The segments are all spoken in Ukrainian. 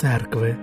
церкви.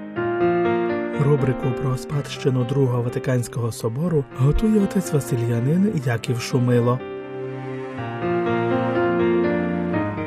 Рубрику про спадщину Другого Ватиканського собору готує отець Васильянин Яків Шумило.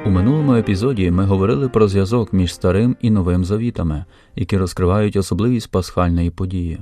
У минулому епізоді ми говорили про зв'язок між старим і новим завітами, які розкривають особливість пасхальної події.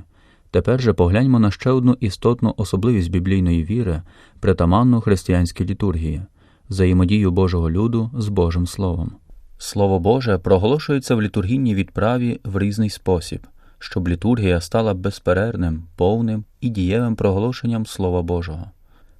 Тепер же погляньмо на ще одну істотну особливість біблійної віри, притаманну християнській літургії взаємодію Божого люду з Божим Словом. Слово Боже проголошується в літургійній відправі в різний спосіб, щоб літургія стала безперервним, повним і дієвим проголошенням Слова Божого.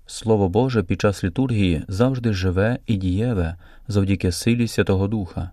Слово Боже під час літургії завжди живе і дієве завдяки силі Святого Духа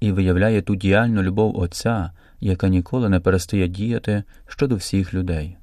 і виявляє ту діяльну любов Отця, яка ніколи не перестає діяти щодо всіх людей.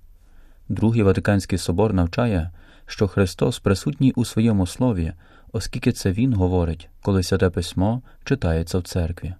Другий Ватиканський собор навчає, що Христос присутній у своєму слові, оскільки це Він говорить, коли святе письмо читається в церкві.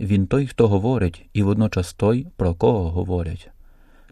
Він той, хто говорить, і водночас той, про кого говорять.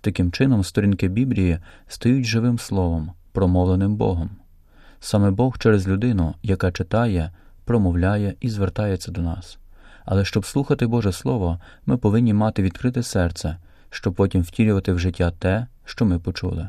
Таким чином, сторінки Біблії стають живим словом, промовленим Богом. Саме Бог через людину, яка читає, промовляє і звертається до нас. Але щоб слухати Боже Слово, ми повинні мати відкрите серце, щоб потім втілювати в життя те, що ми почули.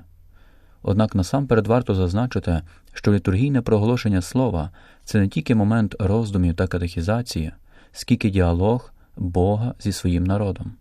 Однак насамперед варто зазначити, що літургійне проголошення слова це не тільки момент роздумів та катехізації, скільки діалог Бога зі своїм народом.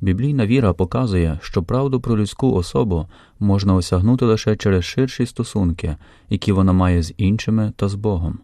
Біблійна віра показує, що правду про людську особу можна осягнути лише через ширші стосунки, які вона має з іншими та з Богом.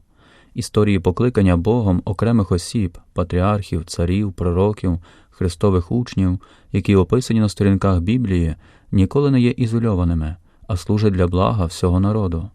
Історії покликання Богом окремих осіб, патріархів, царів, пророків, христових учнів, які описані на сторінках Біблії, ніколи не є ізольованими, а служать для блага всього народу.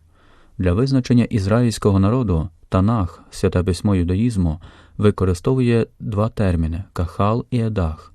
Для визначення ізраїльського народу Танах, святе письмо юдаїзму, використовує два терміни кахал і едах.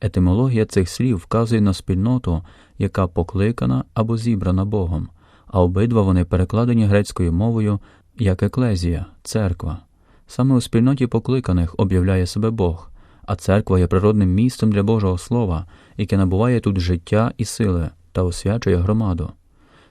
Етимологія цих слів вказує на спільноту, яка покликана або зібрана Богом, а обидва вони перекладені грецькою мовою як еклезія, церква. Саме у спільноті покликаних об'являє себе Бог, а церква є природним місцем для Божого Слова, яке набуває тут життя і сили та освячує громаду.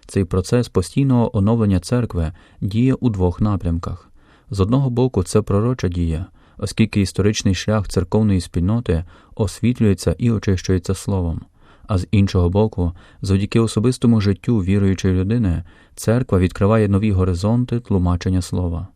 Цей процес постійного оновлення церкви діє у двох напрямках. З одного боку, це пророча дія, оскільки історичний шлях церковної спільноти освітлюється і очищується словом. А з іншого боку, завдяки особистому життю віруючої людини, церква відкриває нові горизонти тлумачення слова.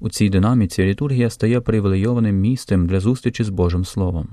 У цій динаміці літургія стає привілейованим місцем для зустрічі з Божим Словом.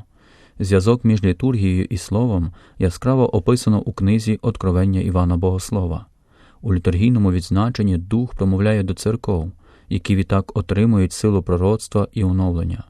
Зв'язок між літургією і словом яскраво описано у книзі Откровення Івана Богослова. У літургійному відзначенні Дух промовляє до церков, які відтак отримують силу пророцтва і оновлення.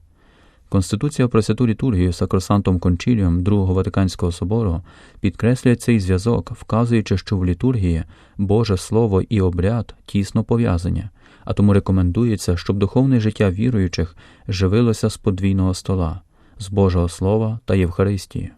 Конституція про святу літургію Сакросантом Кончіліум Другого Ватиканського собору підкреслює цей зв'язок, вказуючи, що в літургії Боже Слово і обряд тісно пов'язані, а тому рекомендується, щоб духовне життя віруючих живилося з подвійного стола, з Божого Слова та Євхаристії.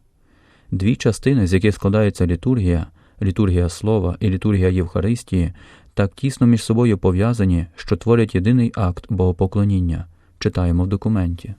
Дві частини, з яких складається літургія, літургія Слова і літургія Євхаристії, так тісно між собою пов'язані, що творять єдиний акт богопоклоніння, читаємо в документі.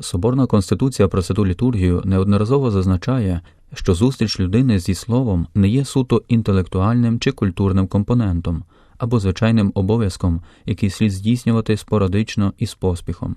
Соборна конституція про святу літургію неодноразово зазначає, що зустріч людини зі словом не є суто інтелектуальним чи культурним компонентом або звичайним обов'язком, який слід здійснювати спорадично і з поспіхом.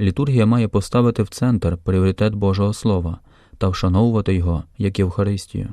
Літургія має поставити в центр пріоритет Божого Слова та вшановувати його як Євхаристію.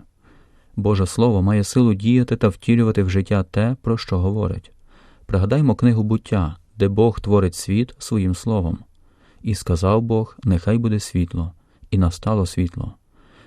Боже Слово має силу діяти та втілювати в життя те, про що говорить. Пригадаймо книгу буття, де Бог творить світ своїм словом. І сказав Бог, нехай буде світло, і настало світло.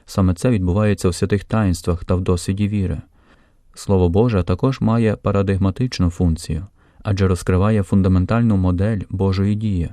Саме це відбувається в святих таїнствах та в досвіді віри. Слово Боже також має парадигматичну функцію, адже розкриває фундаментальну модель Божої дії,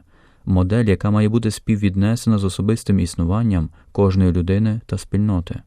модель, яка має бути співвіднесена з особистим існуванням кожної людини та спільноти.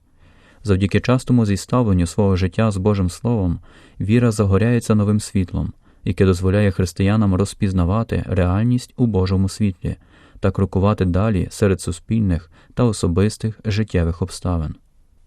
Завдяки частому зіставленню свого життя з Божим Словом, віра загоряється новим світлом, яке дозволяє християнам розпізнавати реальність у Божому світлі та крокувати далі серед суспільних та особистих життєвих обставин.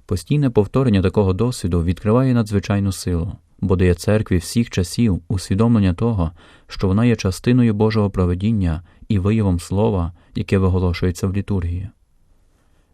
Постійне повторення такого досвіду відкриває надзвичайну силу, бо дає церкві всіх часів усвідомлення того, що вона є частиною Божого проведіння і виявом слова, яке виголошується в літургії.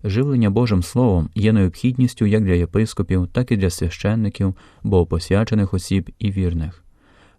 Живлення Божим Словом є необхідністю як для єпископів, так і для священників, богопосвячених осіб і вірних.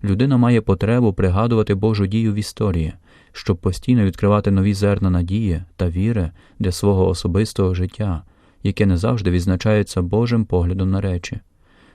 людина має потребу пригадувати Божу дію в історії, щоб постійно відкривати нові зерна надії та віри для свого особистого життя, яке не завжди відзначається Божим поглядом на речі.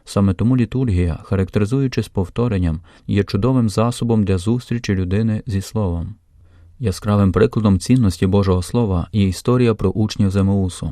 Саме тому літургія, характеризуючись повторенням, є чудовим засобом для зустрічі людини зі Словом. Яскравим прикладом цінності Божого Слова є історія про учнів Земеусу.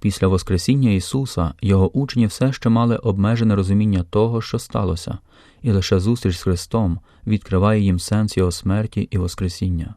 Після Воскресіння Ісуса його учні все ще мали обмежене розуміння того, що сталося, і лише зустріч з Христом відкриває їм сенс Його смерті і Воскресіння.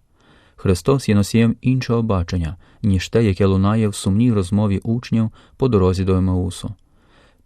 Христос є носієм іншого бачення, ніж те, яке лунає в сумній розмові учнів по дорозі до Емеусу.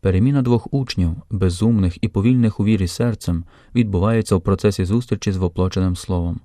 Переміна двох учнів, безумних і повільних у вірі серцем, відбувається в процесі зустрічі з воплоченим словом.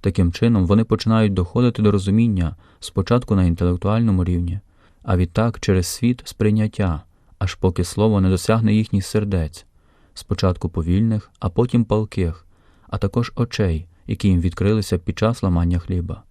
Таким чином вони починають доходити до розуміння спочатку на інтелектуальному рівні, а відтак через світ сприйняття, аж поки слово не досягне їхніх сердець, спочатку повільних, а потім палких, а також очей, які їм відкрилися під час ламання хліба.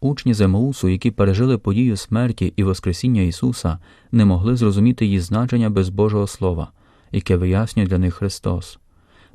Учні Земеусу, які пережили подію смерті і Воскресіння Ісуса, не могли зрозуміти її значення без Божого Слова, яке вияснює для них Христос.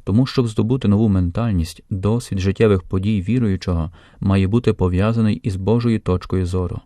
Тому, щоб здобути нову ментальність, досвід життєвих подій віруючого має бути пов'язаний із Божою точкою зору.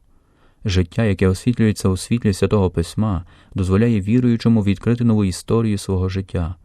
Життя, яке освітлюється у світлі Святого Письма, дозволяє віруючому відкрити нову історію свого життя.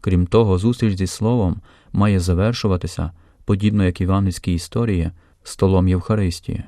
Крім того, зустріч зі Словом має завершуватися, подібно як івангельській історії, столом Євхаристії.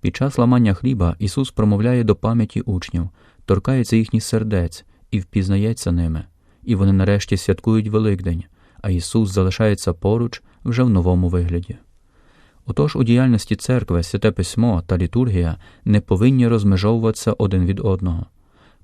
Під час ламання хліба Ісус промовляє до пам'яті учнів, торкається їхніх сердець і впізнається ними, і вони нарешті святкують Великдень, а Ісус залишається поруч вже в новому вигляді. Отож у діяльності церкви святе письмо та літургія не повинні розмежовуватися один від одного.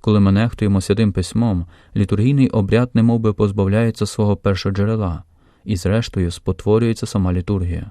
Коли ми нехтуємо святим письмом, літургійний обряд немовби позбавляється свого першоджерела, і, зрештою, спотворюється сама літургія.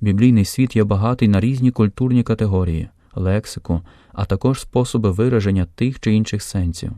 Біблійний світ є багатий на різні культурні категорії, лексику, а також способи вираження тих чи інших сенсів.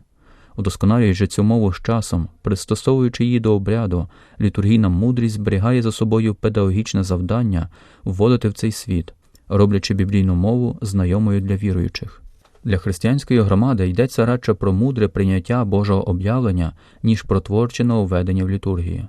Удосконалюючи цю мову з часом, пристосовуючи її до обряду, літургійна мудрість зберігає за собою педагогічне завдання вводити в цей світ, роблячи біблійну мову знайомою для віруючих. Для християнської громади йдеться радше про мудре прийняття Божого об'явлення, ніж про творче нововведення в літургії.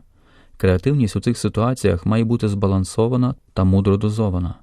Креативність у цих ситуаціях має бути збалансована та мудро дозована.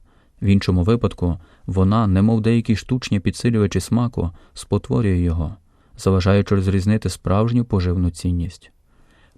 В іншому випадку вона, немов деякі штучні підсилювачі смаку, спотворює його, заважаючи розрізнити справжню поживну цінність.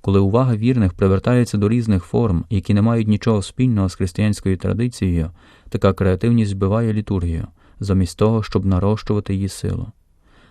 Коли увага вірних привертається до різних форм, які не мають нічого спільного з християнською традицією, така креативність збиває літургію, замість того, щоб нарощувати її силу.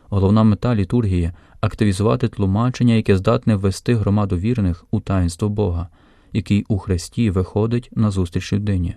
Головна мета літургії активізувати тлумачення, яке здатне ввести громаду вірних у таїнство Бога, який у Христі виходить на зустріч людині.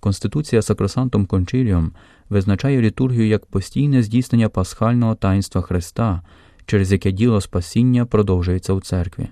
Конституція Сакросантом Кончиліум визначає літургію як постійне здійснення пасхального таїнства Христа, через яке діло спасіння продовжується у церкві.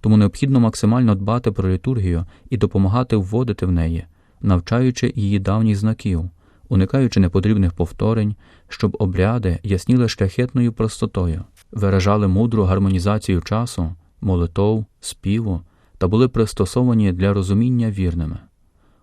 Тому необхідно максимально дбати про літургію і допомагати вводити в неї, навчаючи її давніх знаків, уникаючи непотрібних повторень, щоб обряди ясніли шляхетною простотою, виражали мудру гармонізацію часу, молитов, співу та були пристосовані для розуміння вірними.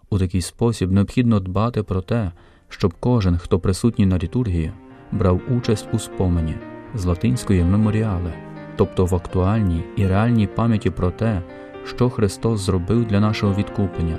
У такий спосіб необхідно дбати про те, щоб кожен, хто присутній на літургії, брав участь у спомені з латинської меморіали, тобто в актуальній і реальній пам'яті про те, що Христос зробив для нашого відкуплення,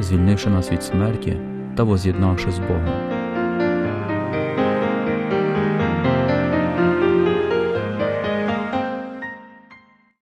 звільнивши нас від смерті та воз'єднавши з Богом.